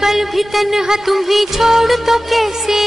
पल भी तन्हा तुम्हें छोड़ तो कैसे?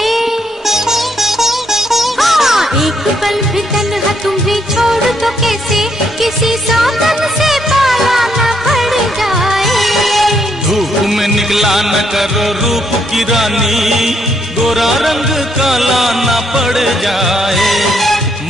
हाँ एक पल भी तन्हा तुम्हें छोड़ तो कैसे? किसी साधन से पाला न पड़ जाए। धूप में निकला न कर रूप की रानी, गोरा रंग काला न पड़ जाए।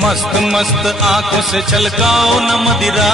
मस्त मस्त आँखों से छलकाओ न मदिरा।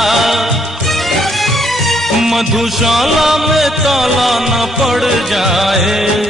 मधुशाला में ताला न पड़ जाए